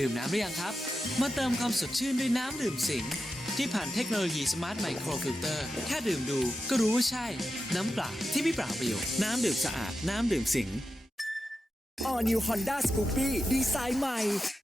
ดื่มน้ำหรือยังครับ มาเติมความสดชื่นด้วยน้ำดื่มสิง ที่ผ่านเทคโนโลยีสมาร์ทไมโครฟิลเตอร์แค่ดื่มดูก็รู้ว่าใช่ น้ำเปล่าที่ไม่เปล่าประโยชน์น้ำดื่มสะอาด น้ำดื่มสิง All New Honda Scoopy ดีไซน์ใหม่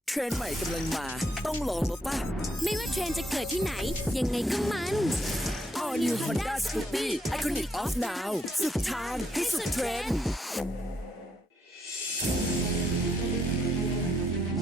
เทรนด์ใหม่กำลังมา ต้องลองแล้วป่ะ ไม่ว่าเทรนด์จะเกิดที่ไหน ยังไงก็มัน All New Honda Scoopy Iconic of Now สุดทางให้สุดเทรนด์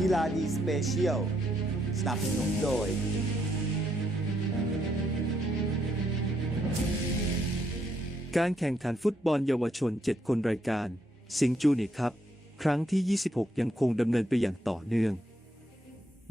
กีฬาดีสเปเชียลสนับสนุนโดย การแข่งขันฟุตบอลเยาวชน 7 คนรายการ สิงห์จูเนียร์ครับ ครั้งที่ 26 ยังคงดำเนินไปอย่างต่อเนื่อง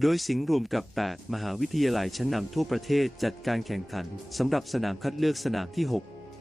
โดยสิงห์รวมกับ 8 มหาวิทยาลัยชั้นนำทั่วประเทศจัดการแข่งขันสำหรับสนามคัดเลือกสนามที่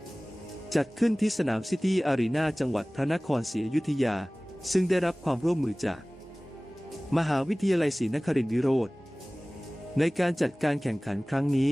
6 จัดขึ้นที่สนามซิตี้อารีนาจังหวัดพระนครศรีอยุธยา ซึ่งได้รับความร่วมมือจาก มหาวิทยาลัยศรีนครินทรวิโรธในการจัดการแข่งขันครั้งนี้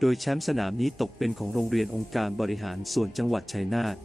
โดยแชมป์สนามนี้ตกเป็นของโรงเรียนองค์การบริหารส่วนจังหวัดชัยนาท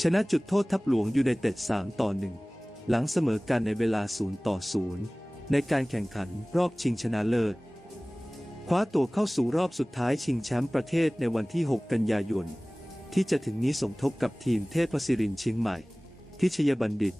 ชนะจุดโทษทับหลวงยูไนเต็ด 3 ต่อ 1 หลังเสมอกันในเวลา 0 ต่อ 0 ในการแข่งขันรอบชิงชนะเลิศ คว้าตัวเข้าสู่รอบสุดท้ายชิงแชมป์ประเทศในวันที่ 6 กันยายน ที่จะถึงนี้สมทบกับทีมเทพศิรินเชียงใหม่พิชยบัณฑิต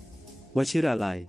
วชิราลัย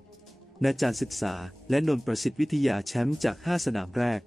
นาจารศึกษา และนนท์ประสิทธิวิทยาแชมป์จาก 5 สนามแรก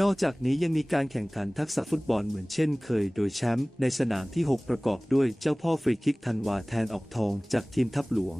นอกจากนี้ยังมีการแข่งขันทักษะฟุตบอลเหมือนเช่นเคย โดยแชมป์ในสนามที่ 6 ประกอบด้วยเจ้าพ่อฟรีคิกธันวาแทนออกทองจากทีมทัพหลวง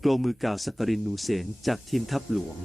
โกลมือกาวสักรินนูเสนจากทีมทัพหลวง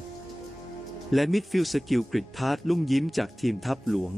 และมิดฟิลด์สกิลกริดพาร์ทลุ่งยิ้มจากทีมทัพหลวง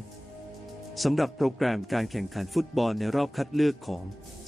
สำหรับโปรแกรมการแข่งขันฟุตบอลในรอบคัดเลือกของ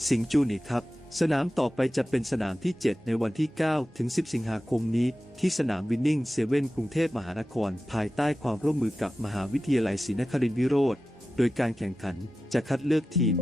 สิงห์จูเนียครับ สนามต่อไปจะเป็นสนามที่ 7 ในวันที่ 9 ถึง 10 สิงหาคมนี้ ที่สนามวินนิ่งเซเว่นกรุงเทพมหานคร ภายใต้ความร่วมมือกับมหาวิทยาลัยศรีนครินทรวิโรธโดยการแข่งขันจะคัดเลือกทีม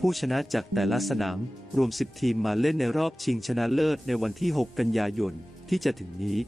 ผู้ชนะจากแต่ละสนาม รวม 10 ทีมมาเล่นในรอบชิงชนะเลิศในวันที่ 6 กันยายนที่จะถึงนี้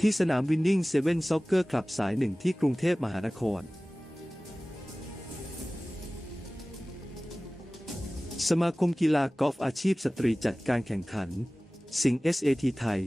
ที่สนามวินนิ่งเซเว่นซ็อกเกอร์คลับสายหนึ่งที่กรุงเทพมหานคร สมาคมกีฬากอล์ฟอาชีพสตรีจัดการแข่งขัน สิงห์ SAT ไทย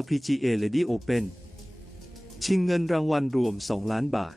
LPGA Lady Open ชิงเงินรางวัลรวม 2 ล้านบาท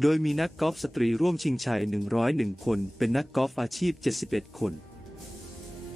โดยมีนักกอล์ฟสตรีร่วมชิงชัย 101 คน เป็นนักกอล์ฟอาชีพ 71 คน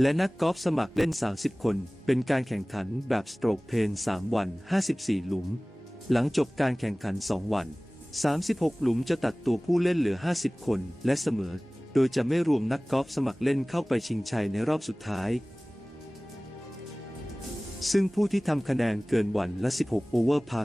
และนักกอล์ฟสมัครเล่น 30 คน เป็นการแข่งขันแบบสโตรกเพน 3 วัน 54 หลุม หลังจบการแข่งขัน 2 วัน 36 หลุมจะตัดตัวผู้เล่นเหลือ 50 คน และเสมอ โดยจะไม่รวมนักกอล์ฟสมัครเล่นเข้าไปชิงชัยในรอบสุดท้าย ซึ่งผู้ที่ทำคะแนนเกินวันละ 16 โอเวอร์พา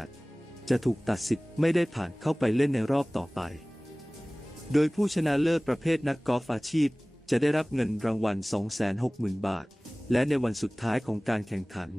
88 จะถูกตัดสิทธิ์ไม่ได้ผ่านเข้าไปเล่นในรอบต่อไป โดยผู้ชนะเลิศประเภทนักกอล์ฟอาชีพ จะได้รับเงินรางวัล 260,000 บาท และในวันสุดท้ายของการแข่งขัน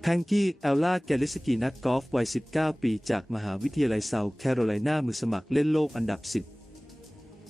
แพงกี้แอลลาแกลิสกีนักกอล์ฟวัย 19 ปีจากมหาวิทยาลัยเซาท์แคโรไลนามือสมัครเล่นโลกอันดับ 10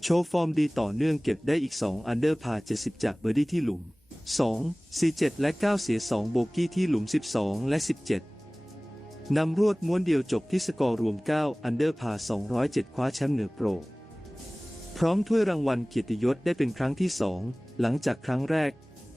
โชว์ฟอร์มดีต่อเนื่องเก็บได้อีก 2 อันเดอร์พา 70 จากเบอร์ดี้ที่หลุม 2 47 และ 9 เสีย 2 โบกี้ที่หลุม 12 และ 17 นำรวดม้วนเดียวจบที่สกอร์รวม 9 อันเดอร์พา 207 คว้าแชมป์เหนือโปร พร้อมถ้วยรางวัลเกียรติยศได้เป็นครั้งที่ 2 หลังจากครั้งแรก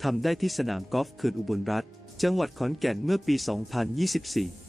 ทำได้ที่สนามกอล์ฟเขื่อนอุบลรัฐ จังหวัดขอนแก่นเมื่อปี 2024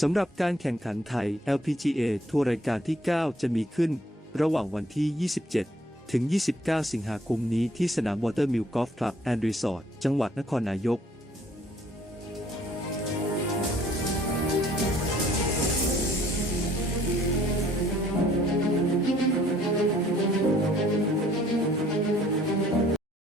สำหรับการแข่งขันไทย LPGA ทัวร์รายการที่ 9 จะมีขึ้น ระหว่างวันที่ 27 ถึง 29 สิงหาคมนี้ที่สนามวอเตอร์มิลกอล์ฟคลับแอนด์รีสอร์ทจังหวัดนครนายก